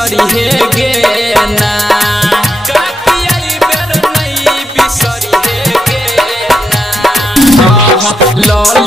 बिसरी हे गे ना। लॉल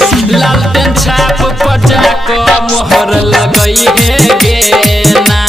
दी लालटेन छाप पटा क मोहर लगई है गेना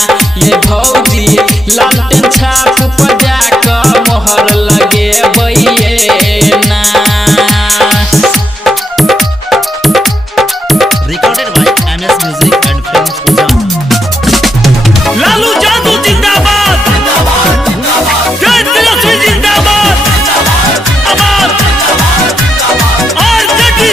ये भौजी लालटेन छाप पर क मोहर लगे बैना रिकॉर्डेड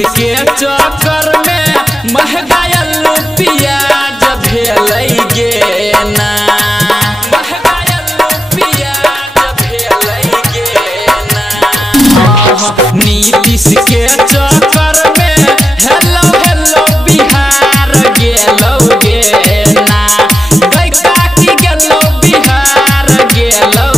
इसके चक्कर में महँगा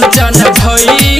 जन भई।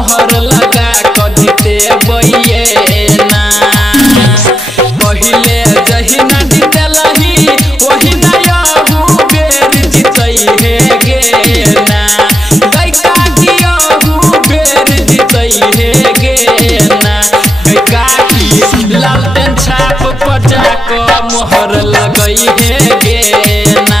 गई गेना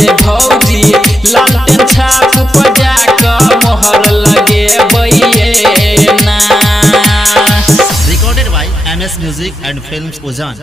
ये भौजी लालटेन छाप पर जाकर मोहर लगे बैना recorded by MS music and films उजान